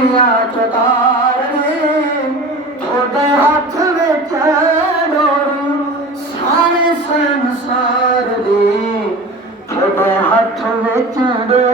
ਦੁਨੀਆ ਚ ਤਾਰਨੀ ਤੁਹਾਡੇ ਹੱਥ ਵਿੱਚ ਡੋਰੀ ਸਾਰੇ ਸੰਸਾਰ ਦੀ ਤੁਹਾਡੇ ਹੱਥ ਵਿੱਚ ਡੋਰੀ।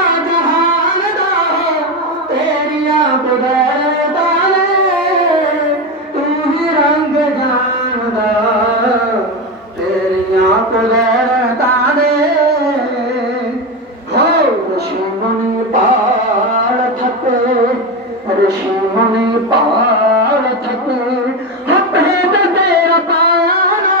پهاڙير پارا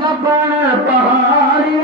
لب پهاڙي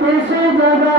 ڪيس جڳهه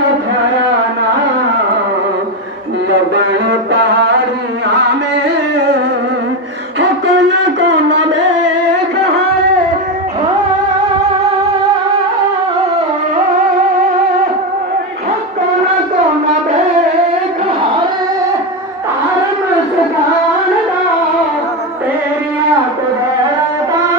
ٿريا ۾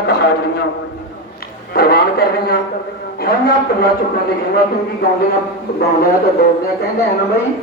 ਤੋੜਨੀਆਂ ਕਹਾਣੀਆਂ, ਪ੍ਰਵਾਨ ਕਰ ਰਹੀਆਂ। ਹੋਈਆਂ ਪੱਲਾ ਚੁੱਕਣ ਦੇ ਖੇਮਾ ਤੂੰ ਗਾਉਂਦੇ ਆ ਗਾਉਂਦੇ ਆ ਤੇ ਬੋਲਦੇ ਆ ਕਹਿੰਦੇ ਨਾ ਬਈ,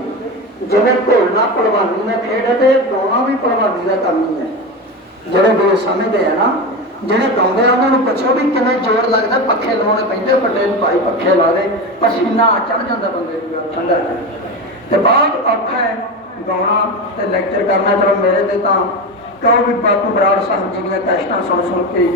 ਜਿਵੇਂ ਢੋਲਣਾ ਪਰਵਾਨੀ ਨਾਲ ਖੇਡ ਹੈ ਤੇ ਗਾਉਣਾ ਵੀ ਪਰਵਾਨੀ ਦਾ ਕੰਮ ਹੀ ਹੈ। ਜਿਹੜੇ ਬੋਲ ਸਮਝਦੇ ਆ ਨਾ, ਜਿਹੜੇ ਗਾਉਂਦੇ ਆ, ਉਹਨਾਂ ਨੂੰ ਪੁੱਛੋ ਵੀ ਕਿਵੇਂ ਜ਼ੋਰ ਲੱਗਦਾ, ਪੱਖੇ ਲਾਉਣੇ ਪੈਂਦੇ, ਵੱਡੇ ਭਾਈ ਪੱਖੇ ਲਾ ਦੇ, ਪਸੀਨਾ ਚੜ ਜਾਂਦਾ ਬੰਦੇ ਨੂੰ ਯਾਰ ਠੰਡਾ ਤੇ ਬਹੁਤ ਔਖਾ ਹੈ, ਗਾਉਣਾ ਤੇ ਲੈਕਚਰ ਕਰਨਾ, ਚਲੋ ਮੇਰੇ ਤੇ ਤਾਂ ਕਹੋ ਵੀ ਬਾਪੂ ਬਰਾੜ ਸਾਹਿਬ ਜੀ ਦੀਆਂ ਕਸ਼ਟਾਂ ਸੁਣ ਸੁਣ ਕੇ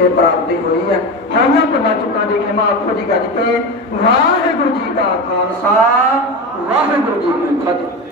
ਇਹ ਪ੍ਰਾਪਤੀ ਹੋਈ ਹੈ? ਹੋਈਆਂ ਪੱਲਾ ਚੁੱਕਾਂ ਦੀ ਖਿਮਾ ਆਖੋ ਜੀ ਗੱਜ ਕੇ ਵਾਹਿਗੁਰੂ ਜੀ ਕਾ ਖਾਲਸਾ, ਵਾਹਿਗੁਰੂ ਜੀ ਕੀ ਫਤਿਹ।